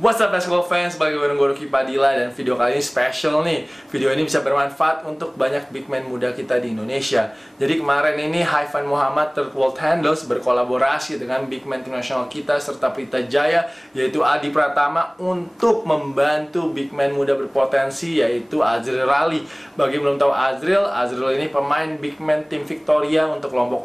What's up basketball fans, bagi bareng gue Ruki Padilla dan video kali ini special nih. Video ini bisa bermanfaat untuk banyak big man muda kita di Indonesia. Jadi kemarin ini Haifan Muhammad Third World Handles berkolaborasi dengan big man tim nasional kita serta Prita Jaya Yaitu Adi Pratama untuk membantu big man muda berpotensi yaitu Azril Rali Bagi yang belum tahu Azril, Azril ini pemain big man tim Victoria untuk kelompok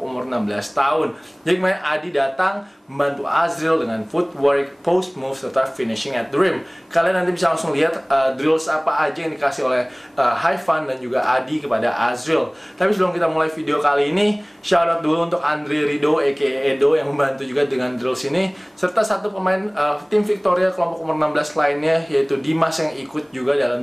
umur 16 tahun. Jadi kemarin Adi datang membantu Azril dengan footwork, post move, serta finishing at the rim. Kalian nanti bisa langsung lihat uh, drills apa aja yang dikasih oleh uh, Haifan dan juga Adi kepada Azril. Tapi sebelum kita mulai video kali ini, shout out dulu untuk Andre Rido aka Edo yang membantu juga dengan drills ini, serta satu pemain uh, tim Victoria kelompok umur 16 lainnya yaitu Dimas yang ikut juga dalam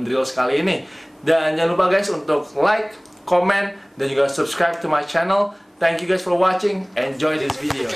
drills kali ini. Dan jangan lupa guys untuk like, comment, dan juga subscribe to my channel. Thank you guys for watching. Enjoy this video.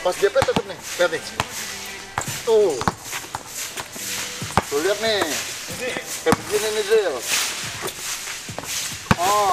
Pas jepret tetep nih, lihat nih. Tuh. Tuh lihat nih. Kayak begini nih Zil. Ah. Oh.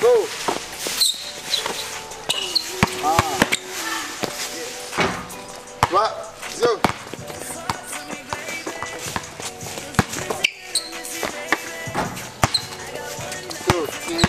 Tuh.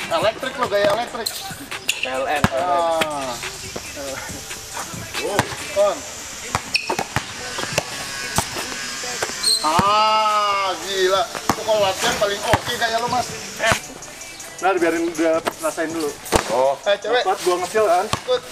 Elektrik lo gaya elektrik. PLN. Ah. Oh, kon. Ah, gila. Itu kalau latihan paling oke kayak lo, Mas. Nah, biarin dia rasain dulu. Oh. Eh, cewek. Pas gua ngesil kan, Tut.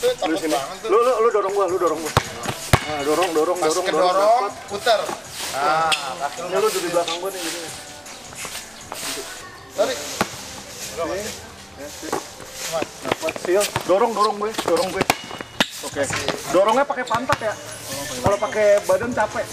Tut, lu takut sini. banget tuh. Lu, lu, lu dorong gua, lu dorong gua. Nah, dorong, dorong, Pas dorong, kedorong, dapat. putar. Ah, kaki Ini lu di belakang gua nih, gini. Dapat sil. Dorong, dorong gue, dorong gue. Oke. Dorongnya pakai pantat ya. Kalau pakai badan capek.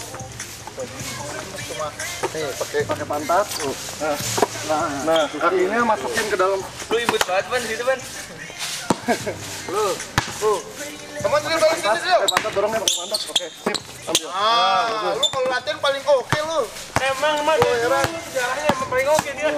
Pakai Pakai pantat. Tuh. Nah, nah, nah, kakinya masukin ke dalam. Lu imut banget ban situ ban. lu. Tuh. Kamu tadi balik sini. Pakai pantat, dorongnya pakai pantat. Oke, sip. Ambil. Ah, lu kalau latihan paling oke lu. Emang mah Oh, emang paling oke dia.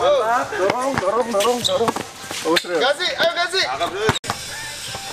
Pantat, dorong, dorong, dorong, dorong. Oh, serius. Gasi, ayo gasi.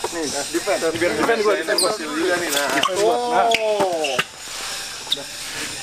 Nih, nah, defense. Biar defense gua, defense gua. Defense gua. Nah, Oh.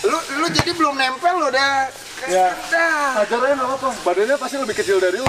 Lu lu jadi belum nempel lo dah. ya. Dah. Ajarnya nggak apa-apa. Badannya pasti lebih kecil dari lu.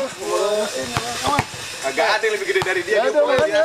Agak ada yang lebih gede dari dia. Ya, ada badannya.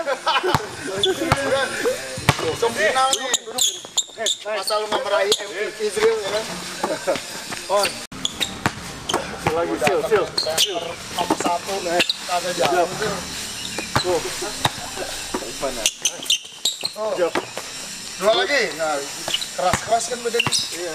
Langsung final nih. Masa lu nggak meraih MVP Israel ya kan? Sil lagi, sil, sil. Nomor satu nih. Ada jauh. Oh. Jauh. Dua lagi. Nah, keras-keras kan badannya. Iya.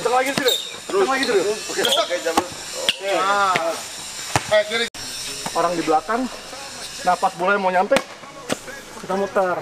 Kenceng lagi sih deh. Kenceng lagi deh. Oke. Nah. Eh kiri. Orang di belakang. Nah, pas bola mau nyampe, kita muter.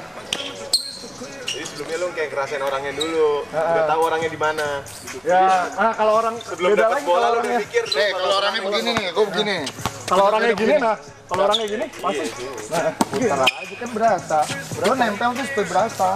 Jadi sebelumnya lu kayak ngerasain orangnya dulu. Udah tahu orangnya di mana. Ya, nah kalau orang Sebelum dapat bola lu udah mikir Eh kalau orangnya begini nih, gue begini. Kalau orangnya gini, nah kalau orangnya gini, pasti. Nah, gini. aja kan berasa. Lu nempel tuh supaya berasa.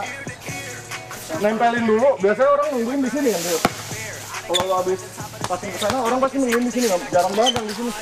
nempelin dulu. Biasanya orang nungguin di sini kan. Kalau lu habis passing ke sana, orang pasti nungguin di sini. Jarang banget yang di sini.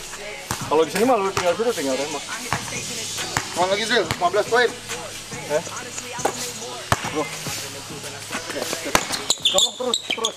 Kalau di sini mah lu tinggal situ, tinggal tembak. Mau lagi Zil, 15 poin. Dorong terus, terus.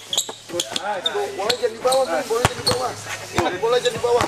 Bola jangan di bawah, Zil. bola jangan di bawah. Ingat bola jangan di bawah.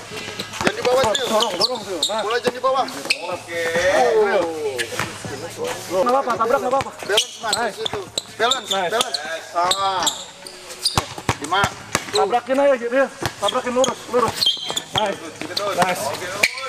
Jangan di bawah, Zil. Dorong, dorong tuh. Nah, Bola jangan di bawah. nggak apa-apa, tabrak nggak apa-apa. Balance mas di situ. Balance, Nice. balance. Ah. Lima. Tabrakin aja gitu ya. Tabrakin lurus, lurus. Nice. Nice.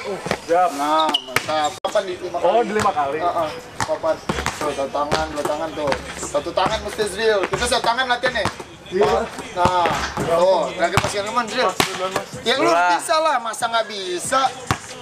Uh, siap. Nah, mantap. Papan di lima Oh, kali. di lima kali. Ah, ah. Papan. Tuh, satu tangan, dua tangan tuh. Satu tangan mesti Zril. Kita satu tangan latihan nih. Iya. Nah, tuh, lagi masih Irman Zril. Ya lu bisa lah, masa nggak bisa?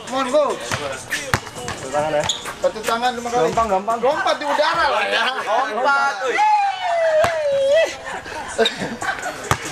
Mohon go. Satu tangan ya. Satu tangan lima kali. Gampang, gampang. Lompat di udara lah ya. Lompat.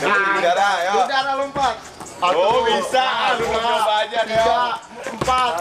Dapat di udara, Di ya. udara lompat. Oh, bisa. Lu coba aja, tiga, empat,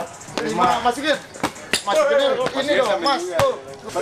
lima. Masukin. Masukin ini dong mas tuh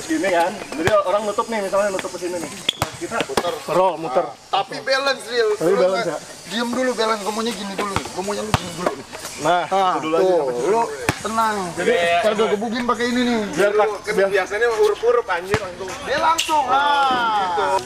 gini kan, jadi orang nutup nih, misalnya nutup ke sini nih. Kita Putar. roll, muter. tapi balance real Tapi balance ya? diem dulu balance gomunya gini dulu. Lu gini dulu. Nah, nah dulu aja. tuh lu tenang. Jadi kalau gebugin pakai ini nih. Biar tak, biar, biasanya urup-urup anjir langsung. dia langsung nah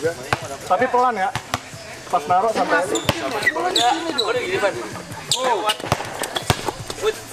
tapi pelan ya. Pas naruh sampai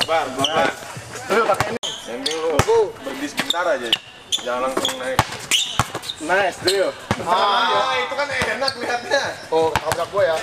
Bar, bar. Ayo pakai ini. Yang lu berhenti sebentar aja. Jangan langsung naik. Nice, deal. Ah, itu kan enak lihatnya. oh tabrak gua ya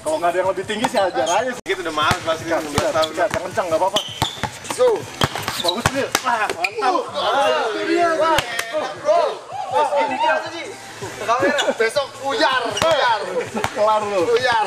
Kalau nggak ada yang lebih tinggi sih ajar aja sih. Kita udah males pasti kan 16 Sikat, tahun. yang kencang nggak apa-apa. so Bagus. Wah, mantap. besok uyar uyar Kelar lu. uyar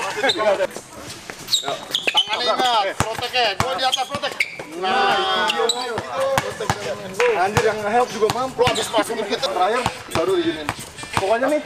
tangan ingat proteknya gua di atas protek nah Anjir yang help juga mampu. lu habis masukin gitu Terakhir baru diginin. Pokoknya nih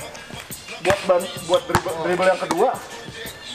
buat ban, buat dribble, dribble yang kedua.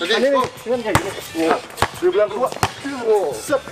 jadi Ini nih, ini kayak gini. Wow. Dribble yang kedua. oh. Set.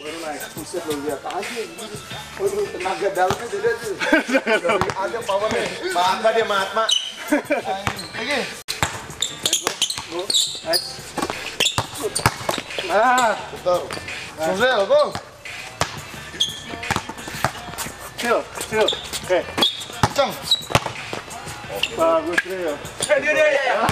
Baru naik. Buset lu lihat aja. Waduh, tenaga dalamnya beda tuh ada powernya Bangga dia Mahatma. lagi Nah, bentar Suzel, go chill, chill. Oke, kencang bagus chill.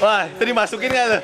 Wah, itu dimasukin nggak tuh?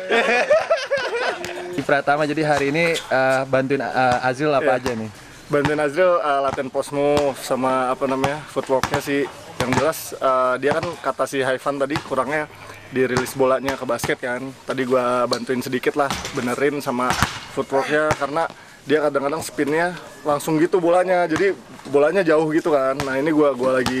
Di Pratama jadi hari ini eh, bantuin eh, Azil apa Iya. aja nih? Bantuin Azril uh, latihan post move sama apa namanya footworknya sih yang jelas uh, dia kan kata si Haifan tadi kurangnya dirilis bolanya ke basket kan tadi gua bantuin sedikit lah benerin sama footworknya karena dia kadang-kadang spinnya langsung gitu bolanya jadi bolanya jauh gitu kan nah ini gua gua lagi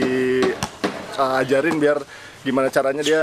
uh, ajarin biar gimana caranya dia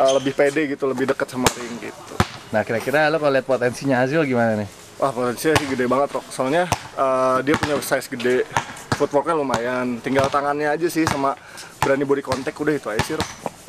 uh, lebih pede gitu lebih dekat sama ring gitu Nah, kira-kira lo kalau lihat potensinya Azil gimana nih? Wah potensinya sih gede banget kok. Soalnya eh, dia punya size gede, footworknya lumayan. Tinggal tangannya aja sih sama berani body contact udah itu aja sih.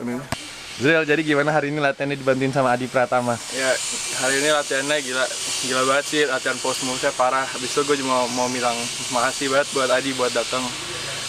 Ini. Zil, jadi gimana hari ini latihannya dibantuin sama Adi Pratama? Ya, hari ini latihannya gila, gila banget sih, latihan post move-nya parah. Habis itu gue cuma mau bilang makasih banget buat Adi buat datang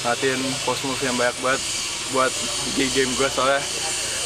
latihan post move yang banyak banget buat game gue soalnya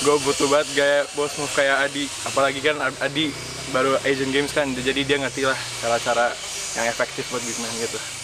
gue butuh banget gaya post move kayak Adi. Apalagi kan Adi baru Asian Games kan, jadi dia ngerti lah cara-cara yang efektif buat big man gitu.